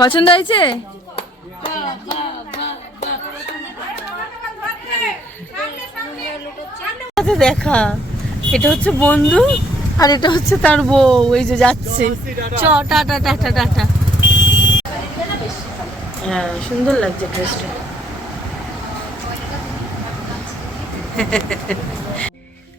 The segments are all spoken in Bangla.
পছন্দ হয়েছে? দেখা। এটা হচ্ছে বন্ধু, আর এটা হচ্ছে তার বউ। এই যে যাচ্ছে। চ টাটা হ্যাঁ সুন্দর লাগছে ড্রেসটা।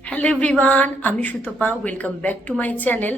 হ্যালো এভরিওয়ান, আমি Sutapa, welcome back to my channel.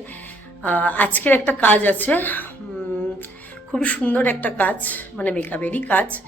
আজকের একটা কাজ আছে। খুবই সুন্দর একটা কাজ মানে মেকআপেরই কাজ।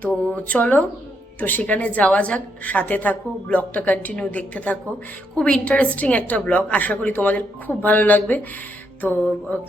তো চলো, তো সেখানে যাওয়া যাক, সাথে থাকো, ব্লগটা কন্টিনিউ দেখতে থাকো। খুব ইন্টারেস্টিং একটা ব্লগ, আশা করি তোমাদের খুব ভালো লাগবে। তো,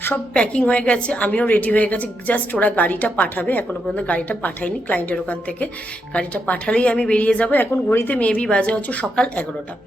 সব প্যাকিং হয়ে গেছে, আমিও রেডি হয়ে গেছি। জাস্ট ওরা গাড়িটা পাঠাবে, এখনও পর্যন্ত গাড়িটা পাঠায়নি ক্লায়েন্টের ওখান থেকে। গাড়িটা পাঠালেই আমি বেরিয়ে যাব। এখন ঘড়িতে মেবি বাজে হচ্ছে সকাল এগারোটা।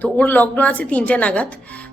তো ওর লগ্ন আছে তিনটে নাগাদ।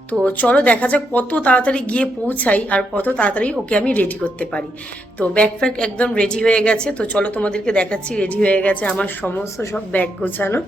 তো চলো দেখা যাক কত তাড়াতাড়ি গিয়ে পৌঁছাই আর কত তাড়াতাড়ি ওকে আমি রেডি করতে পারি। তো ব্যাগ ফ্যাগ একদম রেডি হয়ে গেছে। তো চলো তোমাদেরকে দেখাচ্ছি রেডি হয়ে গেছে আমার সমস্ত সব ব্যাগ গোছানো।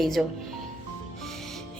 এই যে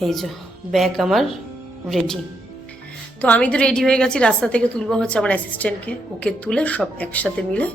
এই যে ব্যাগ আমার রেডি তো আমি তো রেডি হয়ে গেছি, রাস্তা থেকে তুলবো হচ্ছে আমার অ্যাসিস্ট্যান্টকে ওকে তুলে সব একসাথে মিলে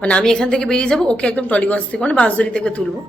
মানে আমি এখান থেকে বেরিয়ে যাব, ওকে একদম টলিগঞ্জ থেকে মানে বাসদড়ি থেকে তুলবো।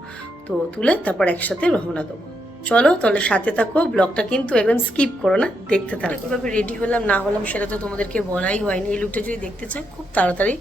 তো তুলে তারপর একসাথে রওনা দেবো। চলো তাহলে সাথে থাকো ব্লগটা কিন্তু একদম স্কিপ করো না দেখতে থাকো। কীভাবে রেডি হলাম না হলাম সেটা তো তোমাদেরকে বলাই হয়নি। এই লুকটা যদি দেখতে চাই খুব তাড়াতাড়ি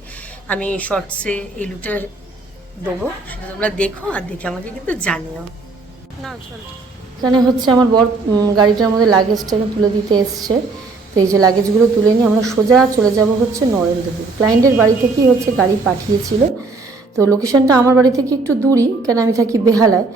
আমি শর্টসে এই লুকটা দেবো সেটা তোমরা দেখো আর দেখে আমাকে কিন্তু জানিও। না চলো। এখানে হচ্ছে আমার বর গাড়িটার মধ্যে লাগেজটাকে তুলে দিতে এসছে। তো এই যে লাগেজগুলো তুলে নিয়ে আমরা সোজা চলে যাব হচ্ছে নরেন্দ্রপুর। ক্লায়েন্টের বাড়ি থেকেই হচ্ছে গাড়ি পাঠিয়েছিল। তো লোকেশনটা আমার বাড়ি থেকে একটু দূরই কেন আমি থাকি বেহালায়।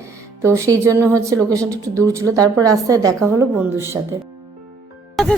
তো সেই জন্য হচ্ছে লোকেশনটা একটু দূর ছিল। তারপর রাস্তায় দেখা হলো বন্ধুর সাথে।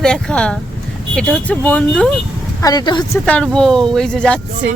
দেখা। এটা হচ্ছে বন্ধু আর এটা হচ্ছে তার বউ। এই যে যাচ্ছে।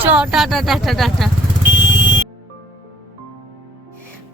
চ টাটা টাটা টাটা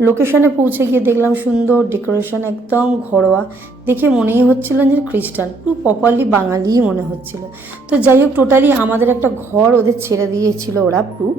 লোকেশনে পৌঁছে গিয়ে দেখলাম সুন্দর ডেকোরেশন, একদম ঘরোয়া। দেখে মনেই হচ্ছিল যে খ্রিস্টান, পুরো প্রপারলি বাঙালিই মনে হচ্ছিল। তো যাই হোক টোটালি আমাদের একটা ঘর ওদের ছেড়ে দিয়েছিল ওরা, পুরো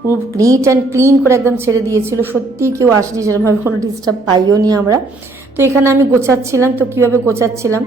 পুরো নিট অ্যান্ড ক্লিন করে একদম ছেড়ে দিয়েছিল। সত্যিই কেউ আসেনি সেরকমভাবে, কোনো ডিস্টার্ব পাইও নি আমরা। তো এখানে আমি গোছাচ্ছিলাম, তো কীভাবে গোছাচ্ছিলাম?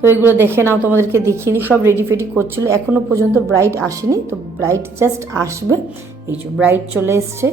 তো এগুলো দেখে নাও, তোমাদেরকে দেখিনি সব রেডি ফেডি করছিল। এখনও পর্যন্ত ব্রাইট আসেনি, তো ব্রাইট জাস্ট আসবে। এই যে ব্রাইট চলে এসছে।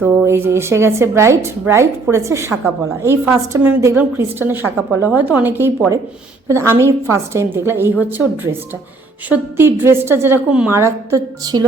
তো এই যে এসে গেছে ব্রাইট ব্রাইট পড়েছে শাঁকা পলা এই ফার্স্ট টাইম আমি দেখলাম খ্রিস্টানের শাঁকা পলা হয়তো অনেকেই পরে কিন্তু আমি ফার্স্ট টাইম দেখলাম, এই হচ্ছে ওর ড্রেসটা সত্যি ড্রেসটা যেরকম মারাত্মক ছিল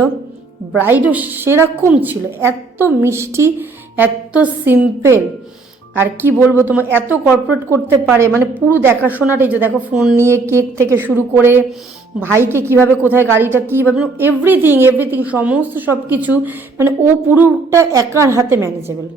ব্রাইডও সেরকম ছিল, এত মিষ্টি, এত সিম্পল আর কি বলব তোমার এত কর্পোরেট করতে পারে মানে পুরো দেখাশোনাটাই যে দেখো ফোন নিয়ে কেক থেকে শুরু করে ভাইকে কীভাবে, কোথায় গাড়িটা কীভাবে এভরিথিং এভরিথিং সমস্ত সব কিছু মানে ও পুরোটা একার হাতে ম্যানেজেবল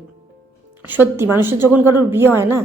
সত্যি, মানুষের যখন কারোর বিয়ে হয় না,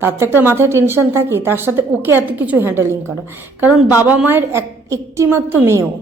তার তো একটা মাথায় টেনশন থাকে, তার সাথে ওকে এত কিছু হ্যান্ডেলিং করা। কারণ বাবা মায়ের এক একটি মাত্র মেয়েও,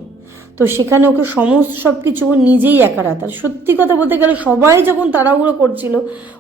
তো সেখানে ওকে সমস্ত সব কিছু ও নিজেই একা রাত আর সত্যি কথা বলতে গেলে সবাই যখন তাড়াহুড়ো করছিল,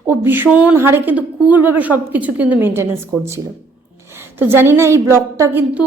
ও ভীষণ হারে কিন্তু কুলভাবে সব কিছু কিন্তু মেনটেনেন্স করছিল। তো জানি না, এই ব্লগটা কিন্তু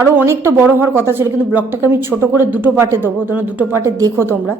আরও অনেকটা বড় হওয়ার কথা ছিল, কিন্তু ব্লগটাকে আমি ছোট করে দুটো পার্টে দেবো, তোমরা দুটো পার্টে দেখো তোমরা।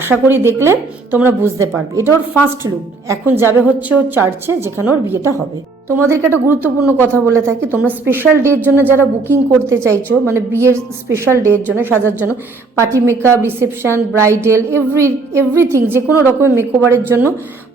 আশা করি দেখলে তোমরা বুঝতে পারবে। এটা ওর ফার্স্ট লুক এখন যাবে হচ্ছে ওর চার্চে যেখানে ওর বিয়েটা হবে। তোমাদেরকে একটা গুরুত্বপূর্ণ কথা বলে থাকি, তোমরা স্পেশাল ডের জন্য যারা বুকিং করতে চাইছো মানে বিয়ের স্পেশাল ডের জন্য, সাজার জন্য party makeup reception bridal every everything যে কোনো রকমের মেকওভারের জন্য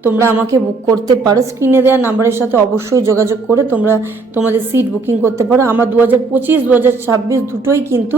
তোমরা আমাকে বুক করতে পারো। স্ক্রিনে দেওয়া নাম্বারের সাথে অবশ্যই যোগাযোগ করে তোমরা তোমাদের সিট বুকিং করতে পারো। আমার দু হাজার পঁচিশ দু হাজার ছাব্বিশ দুটোই কিন্তু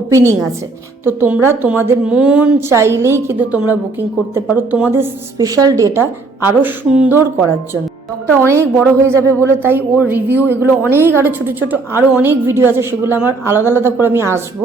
ওপেনিং আছে। তো তোমরা তোমাদের মন চাইলেই কিন্তু তোমরা বুকিং করতে পারো। তোমাদের স্পেশাল ডেটা আরও সুন্দর করার জন্য। ব্লগটা অনেক বড় হয়ে যাবে বলে তাই ওর রিভিউ এগুলো অনেক আরও ছোটো ছোটো আরও অনেক ভিডিও আছে, সেগুলো আমার আলাদা আলাদা করে আমি আসব।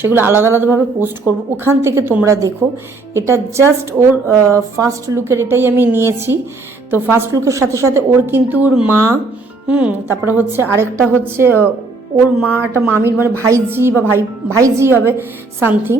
সেগুলো আলাদা আলাদাভাবে পোস্ট করব। ওখান থেকে তোমরা দেখো। এটা জাস্ট ওর ফার্স্ট লুকের এটাই আমি নিয়েছি। তো ফার্স্ট লুকের সাথে সাথে ওর কিন্তু ওর মা, হুম, তারপরে হচ্ছে আরেকটা হচ্ছে ওর মা একটা মামির মানে ভাইজি বা ভাই, ভাইজি হবে সামথিং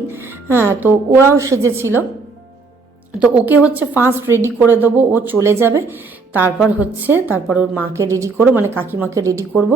হ্যাঁ তো ওরাও সেজেছিল। তো ওকে হচ্ছে ফার্স্ট রেডি করে দেবো, ও চলে যাবে। তারপর হচ্ছে তারপর ওর মাকে রেডি করো মানে কাকিমাকে রেডি করব।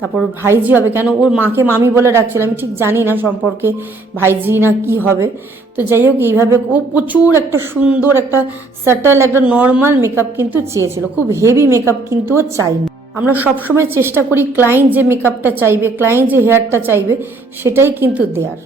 তারপর ওর ভাইজি হবে কেন? ওর মাকে মামি বলে ডাকছিল, আমি ঠিক জানি না সম্পর্কে ভাইজি না কি হবে। তো যাই হোক, এইভাবে ও প্রচুর একটা সুন্দর, একটা সাটল একটা নর্মাল মেকআপ কিন্তু চেয়েছিল। খুব হেভি মেকআপ কিন্তু ও চাইনি আমরা সবসময় চেষ্টা করি ক্লায়েন্ট যে মেকআপটা চাইবে ক্লায়েন্ট যে হেয়ারটা চাইবে, সেটাই কিন্তু দেয়ার।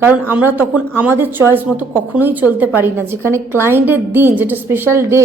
কারণ আমরা তখন আমাদের চয়েস মতো কখনোই চলতে পারি না। যেখানে ক্লায়েন্টের দিন, যেটা স্পেশাল ডে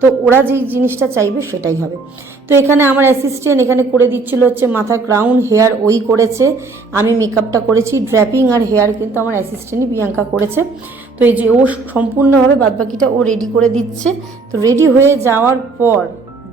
তো ওরা যেই জিনিসটা চাইবে সেটাই হবে। তো এখানে আমার অ্যাসিস্ট্যান্ট এখানে করে দিচ্ছিল হচ্ছে মাথার ক্রাউন হেয়ার ওই করেছে। আমি মেকআপটা করেছি ড্র্যাপিং আর হেয়ার কিন্তু আমার অ্যাসিস্ট্যান্টই প্রিয়াঙ্কা করেছে। তো এই যে ও সম্পূর্ণভাবে বাদবাকিটা ও রেডি করে দিচ্ছে। তো রেডি হয়ে যাওয়ার পর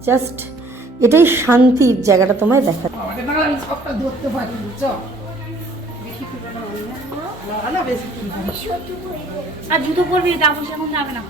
জাস্ট এটাই শান্তির জায়গাটা তোমায় দেখা। আর জুতো পরবি তারপর সেখন যাবে না।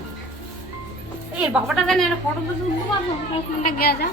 এই বাবাটা জানে একটা ফটো তো তুলতে পারব ফোনটা গিয়ে যা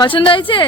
পছন্দ হয়েছে?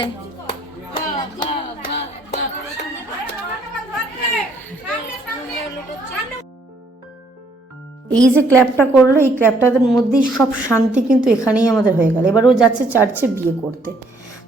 এই যে ক্ল্যাপটা করল এই ক্ল্যাপটাদের মধ্যেই সব শান্তি কিন্তু এখানেই আমাদের হয়ে গেল। এবার ও যাচ্ছে চার্চে বিয়ে করতে।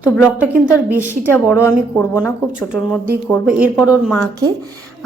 তো ব্লগটা কিন্তু আর বেশিটা বড় আমি করব না খুব ছোটোর মধ্যেই করব। এরপর ওর মাকে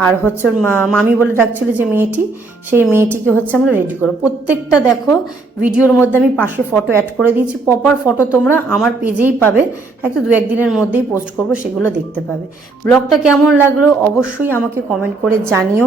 আর হচ্ছে মামি বলে ডাকছিল যে মেয়েটি, সেই মেয়েটিকে হচ্ছে আমরা রেডি করব। প্রত্যেকটা দেখো ভিডিওর মধ্যে আমি পাশে ফটো অ্যাড করে দিয়েছি। প্রপার ফটো তোমরা আমার পেজেই পাবে। একটু দু একদিনের মধ্যেই পোস্ট করব, সেগুলো দেখতে পাবে। ব্লগটা কেমন লাগল অবশ্যই আমাকে কমেন্ট করে জানিও।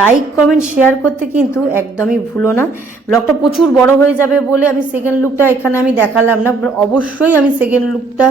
লাইক কমেন্ট শেয়ার করতে কিন্তু একদমই ভুলো না। ব্লগটা প্রচুর বড় হয়ে যাবে বলে আমি সেকেন্ড লুকটা এখানে আমি দেখালাম না। অবশ্যই আমি সেকেন্ড লুকটা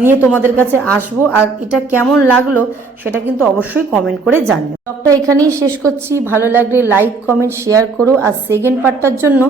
নিয়ে তোমাদের কাছে আসব। আর এটা কেমন লাগল সেটা কিন্তু অবশ্যই কমেন্ট করে জানিও ব্লগটা এখানেই শেষ করছি। ভালো লাগলে লাইক কমেন্ট শেয়ার করো। আর সেকেন্ড পার্টটার জন্য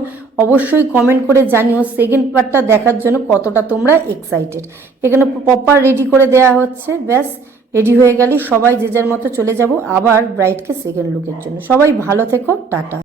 অবশ্যই কমেন্ট করে জানিও সেকেন্ড পার্টটা দেখার জন্য কতটা তোমরা এক্সাইটেড এখানে প্রপার রেডি করে দেয়া হচ্ছে। ব্যাস রেডি হয়ে গেলে। সবাই যে যার মতো চলে যাব। আবার ব্রাইটকে সেকেন্ড লুকের জন্য। সবাই ভালো থেকো। টাটা।